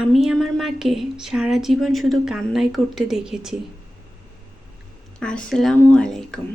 আমি আমার মাকে সারা জীবন শুধু কান্নাই করতে দেখেছি। আসসালামু আলাইকুম।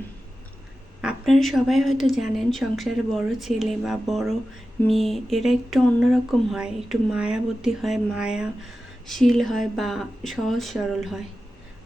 আপনারা সবাই হয়তো জানেন সংসারে বড় ছেলে বা বড় মেয়ে, এরা একটু অন্যরকম হয়, একটু মায়াবতী হয়, মায়াশীল হয় বা সহজ সরল হয়।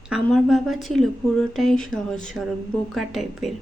আমার বাবা ছিল পুরোটাই সহজ সরল, বোকা টাইপের।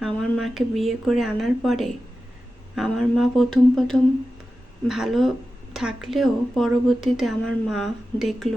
আমার মাকে বিয়ে করে আনার পরে আমার মা প্রথম প্রথম ভালো থাকলেও পরবর্তীতে আমার মা দেখল,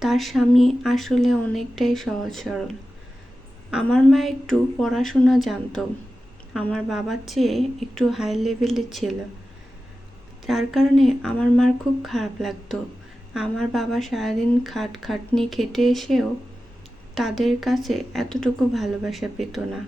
তার স্বামী আসলে অনেকটাই সহজ সরল। আমার মা একটু পড়াশোনা জানতো। আমার বাবার চেয়ে একটু হাই লেভেলের ছিল। যার কারণে আমার মার খুব খারাপ লাগতো। আমার বাবা সারাদিন খাট খাটনি খেটে এসেও তাদের কাছে এতটুকু ভালোবাসা পেত না।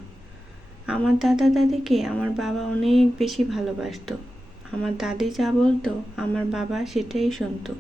আমার দাদা দাদিকে আমার বাবা অনেক বেশি ভালোবাসতো। আমার দাদি যা বলতো, আমার বাবা সেটাই শুনতো।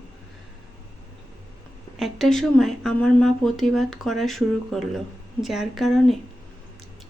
একটা সময় আমার মা প্রতিবাদ করা শুরু করল, যার কারণে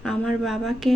আমার বাবাকে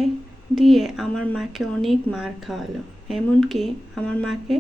দিয়ে আমার মাকে অনেক মার খাওয়ালো, এমনকি আমার মাকে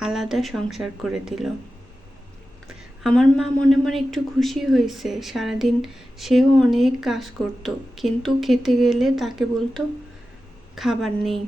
আলাদা সংসার করে দিল। আমার মা মনে মনে একটু খুশি হয়েছে, সারাদিন সেও অনেক কাজ করত, কিন্তু খেতে গেলে তাকে বলতো, খাবার নেই।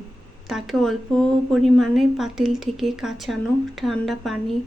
তাকে অল্প পরিমাণে পাতিল থেকে কাঁচানো ঠান্ডা পানি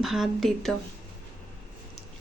ভাত দিত।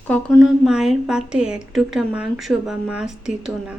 কখনো মায়ের পাতে এক টুকরা মাংস বা মাছ দিত না।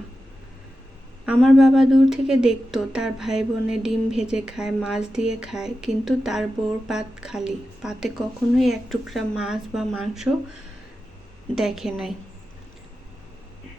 আমার বাবা দূর থেকে দেখতো, তার ভাই বোনে ডিম ভেজে খায়, মাছ দিয়ে খায়, কিন্তু তার বউর পাত খালি। পাতে কখনোই এক টুকরা মাছ বা মাংস দেখে নাই।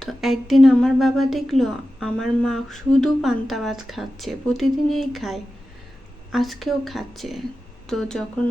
তো একদিন আমার বাবা দেখল, আমার মা শুধু পান্তা ভাত খাচ্ছে, প্রতিদিনই খায়, আজকেও খাচ্ছে। তো যখন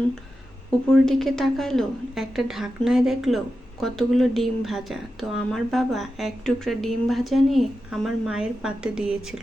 উপরের দিকে তাকালো, একটা ঢাকনায় দেখল, কতগুলো ডিম ভাজা। তো আমার বাবা এক টুকরা ডিম ভাজা নিয়ে আমার মায়ের পাতে দিয়েছিল,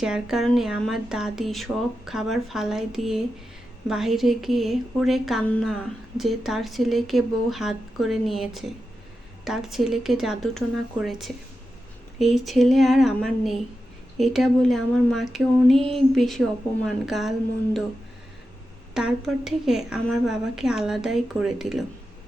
যার কারণে আমার দাদি সব খাবার ফালাই দিয়ে বাহিরে গিয়ে ওরে কান্না যে তার ছেলেকে বউ হাত করে নিয়েছে। তার ছেলেকে জাদুটনা করেছে। এই ছেলে আর আমার নেই। এটা বলে আমার মাকে অনেক বেশি অপমান, গাল, মন্দ। তারপর থেকে আমার বাবাকে আলাদাই করে দিল।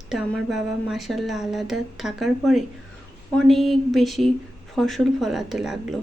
তো আমার বাবা মাসাল্লাহ আলাদা থাকার পরে অনেক বেশি ফসল ফলাতে লাগল।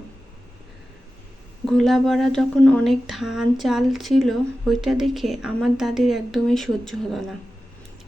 ঘোলা বড়া যখন অনেক ধান, চাল ছিল, ওইটা দেখে আমার দাদির একদমই সহ্য হলো না।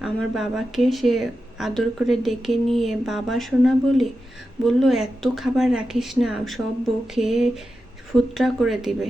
আমার বাবাকে সে আদর করে ডেকে নিয়ে, বাবা শোনা বলে? বলল, এত খাবার রাখিস না, সব বউ খেয়ে ফুটরা করে দিবে।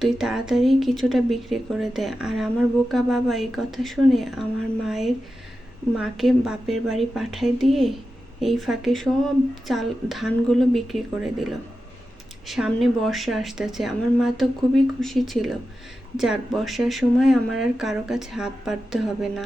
তুই তাড়াতাড়ি কিছুটা বিক্রি করে দে। আর আমার বোকা বাবা এই কথা শুনে আমার মায়ের, মাকে বাপের বাড়ি পাঠায় দিয়ে এই ফাঁকে সব চাল, ধানগুলো বিক্রি করে দিল। সামনে বর্ষা আসতেছে। আমার মা তো খুবই খুশি ছিল। যাক, বর্ষার সময় আমার আর কারও কাছে হাত পাততে হবে না।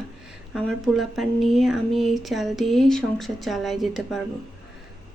আমার পোলাপান নিয়ে আমি এই চাল দিয়েই সংসার চালাই যেতে পারব।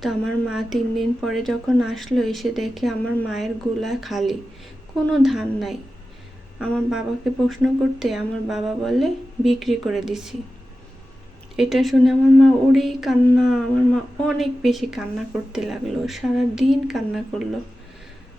তো আমার মা তিন দিন পরে যখন আসলো, এসে দেখে আমার মায়ের গোলা খালি, কোনো ধান নাই। আমার বাবাকে প্রশ্ন করতে আমার বাবা বলে, বিক্রি করে দিছি। এটা শুনে আমার মা ওরেই কান্না, আমার মা অনেক বেশি কান্না করতে লাগল সারা দিন কান্না করল।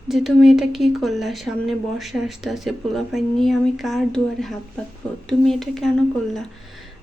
যে তুমি এটা কি করলা? সামনে বর্ষা আসতে আছে পোলাপাই নিয়ে আমি কার দুয়ারে হাত পাতবো তুমি এটা কেন করলা?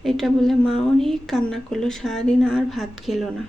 এটা বলে মা অনেক কান্না করল, সারাদিন আর ভাত খেলো না।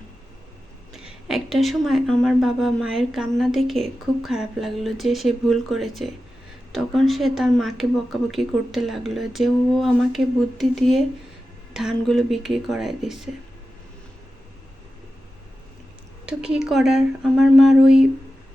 একটা সময় আমার বাবা মায়ের কান্না দেখে খুব খারাপ লাগল যে সে ভুল করেছে। তখন সে তার মাকে বকাবকি করতে লাগল যে ও আমাকে বুদ্ধি দিয়ে ধানগুলো বিক্রি করায় দিছে। তো কী করার? আমার মার ওই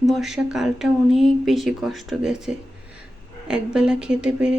বর্ষাকালটা অনেক বেশি কষ্ট গেছে। একবেলা খেতে পেরে